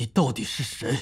你到底是谁？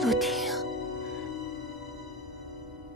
陆婷，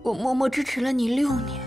我默默支持了你六年，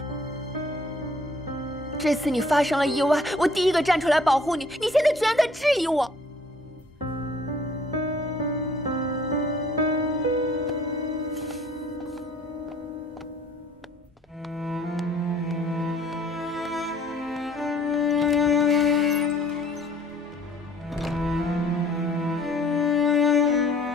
这次你发生了意外，我第一个站出来保护你，你现在居然在质疑我！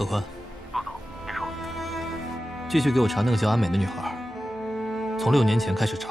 何坤，陆总，您说。继续给我查那个叫安美的女孩，从六年前开始查。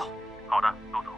好的，陆总。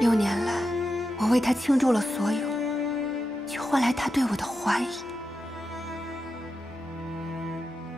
六年来，我为他倾注了所有，却换来他对我的怀疑。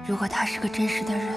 如果他是个真实的人，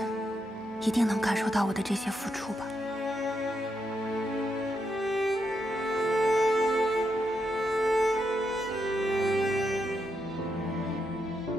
一定能感受到我的这些付出吧。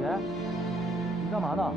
姐，你干嘛呢？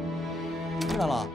进来了。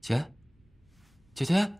姐，姐姐，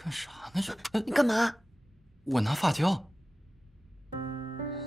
干啥呢？这，呃你干嘛？我拿发胶。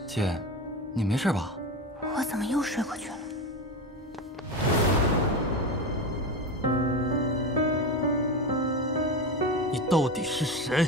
姐，你没事吧？我怎么又睡过去了？你到底是谁？